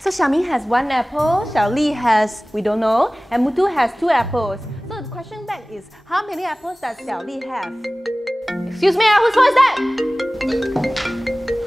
So Xiaoming has one apple, Xiaoli has, we don't know, and Mutu has two apples. So the question back is, how many apples does Xiaoli have? Excuse me, whose phone is that?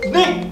Nick!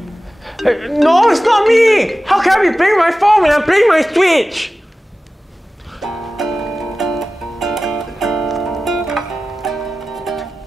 Uh, no, it's not me! How can I be playing my phone when I'm playing my Switch?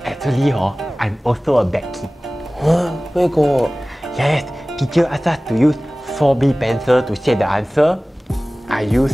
Actually, oh, I'm also a bad kid. Huh? Where got? Yes, teacher asked us to use 4B pencil to shade the answer. I use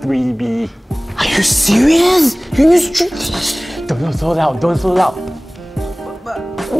3B. Are you serious? You use three? Don't know so loud, don't so loud.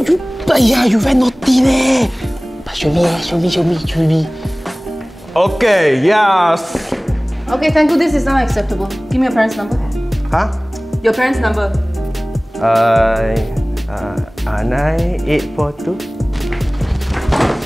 You, but yeah, you very naughty leh. But show me, show me, show me, show me. Okay, yes. Okay, thank you, this is not acceptable. Give me your parents' number. Huh? Your parents' number. Uh, uh, uh, 9842.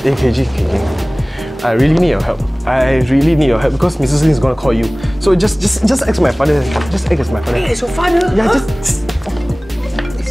Hey, KG, KG. I really need your help. I really need your help because Mrs. Ling is gonna call you. So just, just, just ask my father. Just ask my father. Hey, it's your father. Yeah, huh? just, just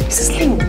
It's Mrs. Ling.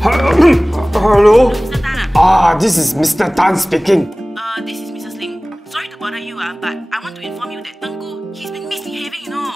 Hello? Mr. Tan, Ah, this is Mr. Tan speaking. uh, this is Mrs. Ling. Sorry to bother you, uh, but I want to inform you that Tengku, he's been misbehaving, you know.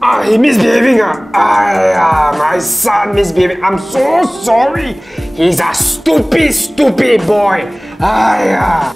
Ah, he misbehaving ah. Ah, my son misbehaving. I'm so sorry. He's a stupid, stupid boy. Ah,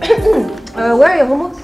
Uh, where are your homeworks?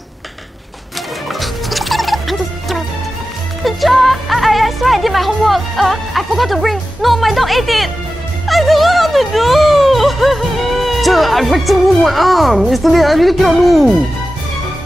Teacher, I, I, I swear I did my homework. Uh, I forgot to bring. No, my dog ate it. I don't know how to do. Sir, I fractured both my arm. Yesterday, I really cannot do.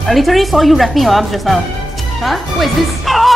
I literally saw you wrapping your arms just now. Huh? What is this?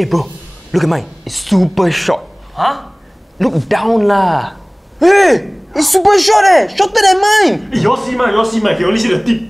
Hey bro, look at mine. It's super short. Huh? Look down lah. Hey, it's super short eh. Shorter than mine. You all see mine, you all see mine. You only see the tip.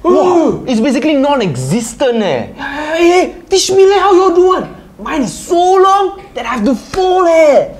Wow, it's basically non-existent eh. Hey, hey, teach me leh how you do one. Mine is so long that I have to fold eh.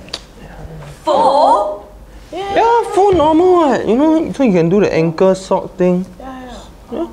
Four? Yeah, fold normal what. You know, so you can do the ankle sock thing. Hey, wait,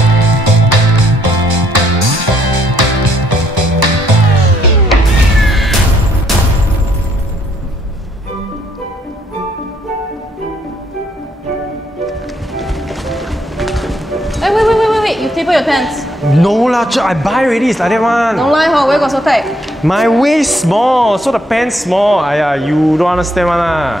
You taper your pants. No lah, I buy already. It's like that one. Don't lie, huh? Where got so tight? My waist small, so the pants small. Aya, you don't understand one lah.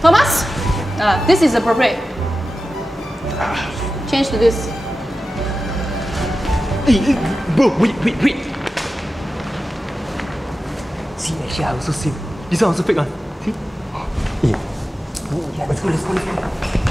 Thomas? Ah, this is appropriate. Change to this. Hey, hey, bro, wait, wait, wait. See, actually I also see. This one also fake one. See? Let's go, let's go, let's go.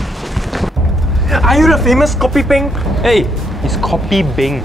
Are you the famous copy peng? Hey, it's copy Bing.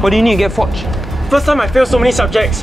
What do you need to get forged? First time I failed so many subjects.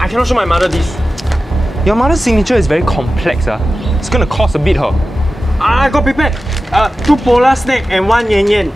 I cannot show my mother this. Your mother's signature is very complex ah. It's gonna cost a bit huh? I got prepared. Uh, two polar snake and one Yan Yan.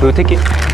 We'll take it.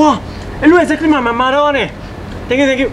Wow, it looks exactly like my mother eh. Thank you, thank you.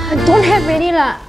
I don't have ready lah.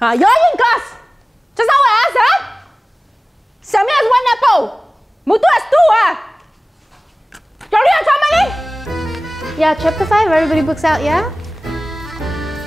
Ah, you're in class. Just now I asked, huh? Xiaoming has one apple. Mutu has two, ah. Has how? Yeah, chapter 5, everybody books out, yeah?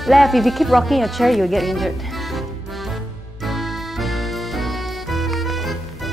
Lev, if you keep rocking your chair, you'll get injured.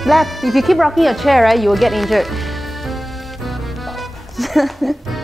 Lev, if you keep rocking your chair, right, you will get injured.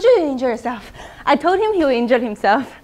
told you you injure yourself. I told him he will injure himself.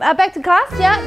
Uh, back to class, yeah?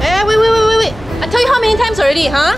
Eh, wait, wait, wait, wait, wait. I tell you how many times already, huh?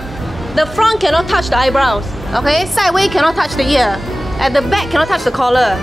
The front cannot touch the eyebrows, okay? Sideway cannot touch the ear. At the back cannot touch the collar.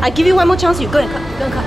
I give you one more chance. You go and cut. Go and cut.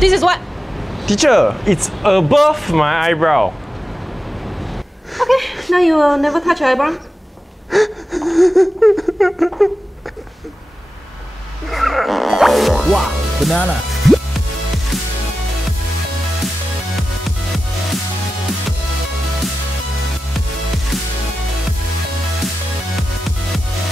This is what? Teacher, it's above my eyebrow. Okay, now you will never touch your eyebrow. Wow, banana.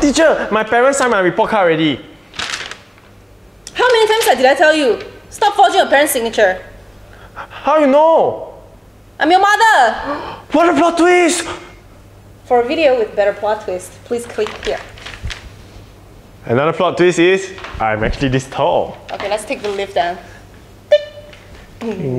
Teacher, my parents signed my report card already. How many times did I tell you? Stop forging your parents' signature. How you know? I'm your mother. What a plot twist! For a video with better plot twist, please click here. Another plot twist is I'm actually this tall. Okay, let's take the lift down. Mm.